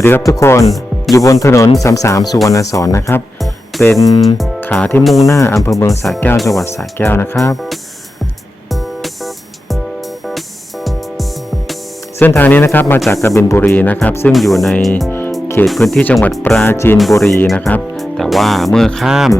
วัสดีครับทุกคนอยู่บนถนน33สุวรรณสอนนะครับ เป็นขาที่มุ่งหน้าอำเภอเมืองสระแก้วจังหวัดสระแก้วนะครับ เส้นทางนี้นะครับมาจากกระบินบุรีนะครับ ซึ่งอยู่ในเขตพื้นที่จังหวัดปราจีนบุรีนะครับ แต่ว่าเมื่อข้าม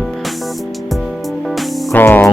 คลอง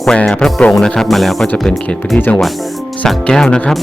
แควพระโปรงนะครับ มาแล้วก็จะเป็นเขตพื้นที่จังหวัดสระแก้วนะครับ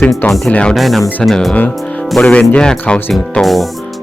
ซึ่งตอนที่แล้วได้นำเสนอ บริเวณแยกเขาสิงโต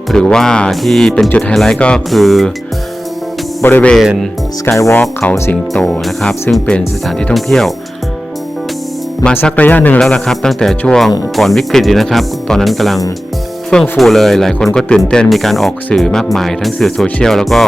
หรือว่าที่เป็นจุดไฮไลท์ก็คือบริเวณสกายวอล์กเขาสิงโตนะครับ ซึ่งเป็นสถานที่ท่องเที่ยว มาสักระยะหนึ่งแล้วละครับ ตั้งแต่ช่วงก่อนวิกฤตนะครับ ตอนนั้นกำลังเฟื่องฟูเลย หลายคนก็ตื่นเต้นมีการออกสื่อมากมาย ทั้งสื่อโซเชียลแล้วก็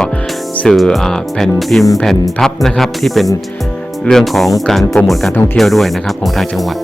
สื่ออแผ่นพิมพ์แผ่นพับนะครับที่เป็นเรื่องของการโปรโมทการท่องเที่ยวด้วยนะครับของทางจังหวัด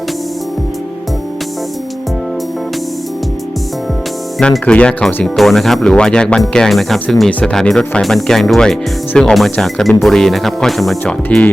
นั่นคือแยกเขาสิงโตนะครับหรือว่าแยกบ้านแก้งนะครับ ซึ่งมีสถานีรถไฟบ้านแก้งด้วย ซึ่งออกมาจากกระบินบุรีนะครับ ก็จะมาจอดที่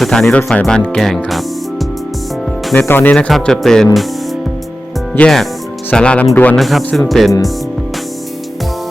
สถานีรถไฟบ้านแก้งครับ ในตอนนี้นะครับจะเป็นแยกสาราลำดวนนะครับ ซึ่งเป็น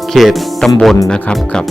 เขตตำบลนะครับกับ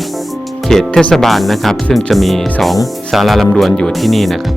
เขตเทศบาลนะครับ ซึ่งจะมี2ศาลาลำดวนอยู่ที่นี่นะครับ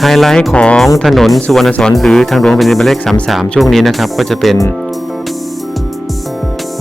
ไฮไลท์ของถนนสุวรรณสอนหรือทางหลวงแผ่นดินหมายเลข33 ช่วงนี้นะครับ ก็จะเป็น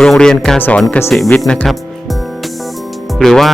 โรงเรียนการสอนเกษตรวิทย์นะครับ หรือว่า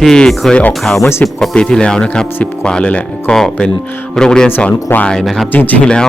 ที่เคยออกข่าวเมื่อ 10 กว่าปีที่แล้วนะครับ 10 กว่าเลยแหละ ก็เป็นโรงเรียนสอนควายนะครับ จริงๆแล้ว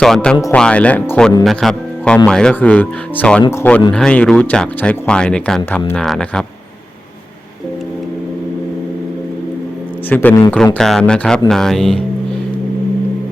สอนทั้งควายและคนนะครับ ความหมายก็คือ สอนคนให้รู้จักใช้ควายในการทำนานะครับ ซึ่งเป็นโครงการนะครับใน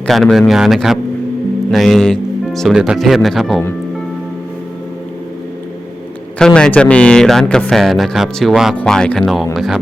การดำเนินงานนะครับ ในสมเด็จพระเทพนะครับผม ข้างในจะมีร้านกาแฟนะครับ ชื่อว่าควายขนองนะครับ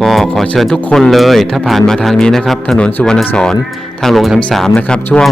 ก็ขอเชิญทุกคนเลย ถ้าผ่านมาทางนี้นะครับ ถนนสุวรรณสอนทางหลวง33นะครับ ช่วง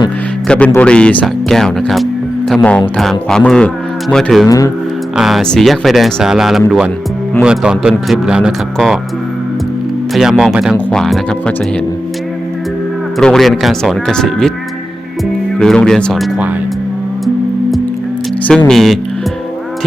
กบินบุรีสระแก้วนะครับ ถ้ามองทางขวามือ เมื่อถึงสี่แยกไฟแดงสาราลำดวน เมื่อตอนต้นคลิปแล้วนะครับ ก็พยายามมองไปทางขวานะครับ ก็จะเห็น โรงเรียนการสอนเกษตรวิทย์ หรือโรงเรียนสอนควาย ซึ่งมี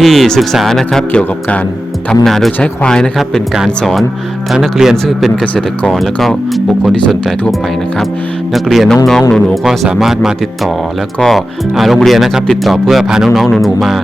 ที่ศึกษานะครับเกี่ยวกับการทำนาโดยใช้ควายนะครับ เป็นการสอนทั้งนักเรียนซึ่งเป็นเกษตรกร แล้วก็บุคคลที่สนใจทั่วไปนะครับ นักเรียนน้องๆ หนูๆก็สามารถมาติดต่อ แล้วก็อาโรงเรียนนะครับ ติดต่อเพื่อพาน้องๆหนูๆมา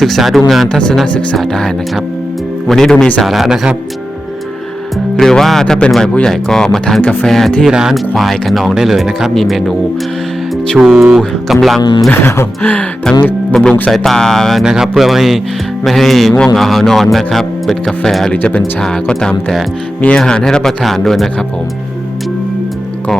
ศึกษาดูงานทัศนศึกษาได้นะครับ วันนี้ดูมีสาระนะครับ หรือว่าถ้าเป็นวัยผู้ใหญ่ก็มาทานกาแฟที่ร้านควายขนองได้เลยนะครับ มีเมนู ชูกำลังนะครับทั้งบำรุงสายตานะครับ เพื่อไม่ให้ไม่ให้ง่วงเหงาหานอนนะครับ เป็นกาแฟหรือจะเป็นชาก็ตามแต่มีอาหารให้รับประทานด้วยนะครับผม ก็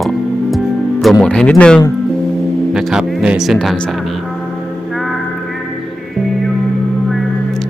โปรโมทให้นิดนึงนะครับ ในเส้นทางสายนี้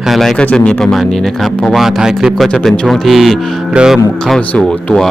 ไฮไลท์ก็จะมีประมาณนี้นะครับ เพราะว่าท้ายคลิปก็จะเป็นช่วงที่เริ่มเข้าสู่ตัว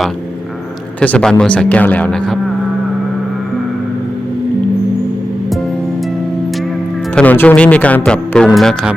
เทศบาลเมืองสระแก้วแล้วนะครับ ถนนช่วงนี้มีการปรับปรุงนะครับ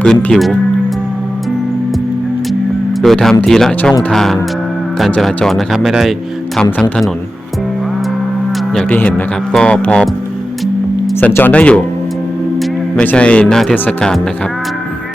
พื้นผิว โดยทำทีละช่องทางการจราจรนะครับ ไม่ได้ทำทั้งถนน อย่างที่เห็นนะครับ ก็พอสัญจรได้อยู่ ไม่ใช่หน้าเทศกาลนะครับ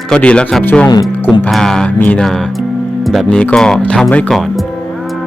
ก็ดีแล้วครับช่วงกุมภามีนา แบบนี้ก็ทำไว้ก่อน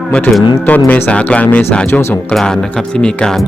เมื่อถึงต้นเมษากลางเมษาช่วงสงกรานนะครับ ที่มีการ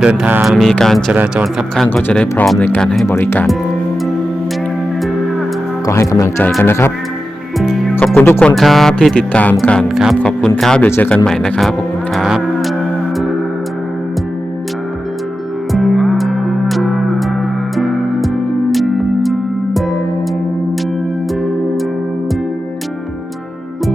เดินทางมีการจราจรคับข้างก็จะได้พร้อมในการให้บริการ ก็ให้กำลังใจกันนะครับ ขอบคุณทุกคนครับที่ติดตามกันครับ ขอบคุณครับเดี๋ยวเจอกันใหม่นะครับขอบคุณครับ